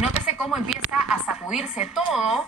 nótese cómo empieza a sacudirse todo.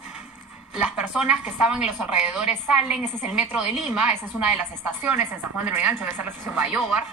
Las personas que estaban en los alrededores salen, ese es el metro de Lima, esa es una de las estaciones en San Juan de Lurigancho, debe ser la estación Bayobar.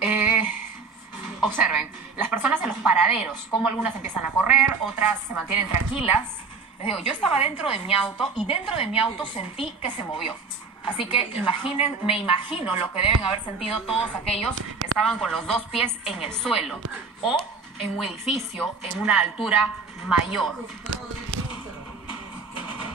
Eh, observen, las personas en los paraderos, cómo algunas empiezan a correr, otras se mantienen tranquilas. Les digo, yo estaba dentro de mi auto y dentro de mi auto sentí que se movió. Así que imaginen, me imagino lo que deben haber sentido todos aquellos que estaban con los dos pies en el suelo o en un edificio en una altura mayor.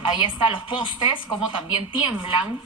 Ahí están los postes, como también tiemblan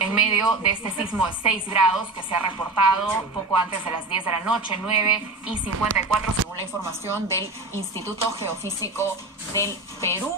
en medio de este sismo de 6 grados que se ha reportado poco antes de las 10 de la noche, 9 y 54, según la información del Instituto Geofísico del Perú.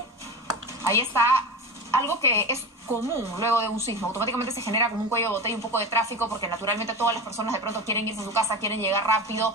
Ahí está algo que es común luego de un sismo. Automáticamente se genera como un cuello de botella y un poco de tráfico porque naturalmente todas las personas de pronto quieren irse a su casa, quieren llegar rápido.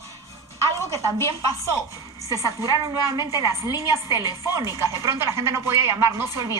Algo que también pasó, se saturaron nuevamente las líneas telefónicas. De pronto la gente no podía llamar, no se olvida.